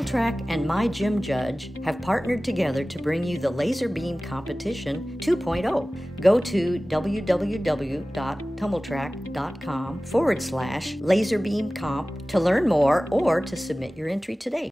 Tumbl Trak and My Gym Judge have partnered together to bring you the Laser Beam Competition 2.0. Go to www.tumbltrak.com forward slash laserbeamcomp to learn more or to submit your entry today.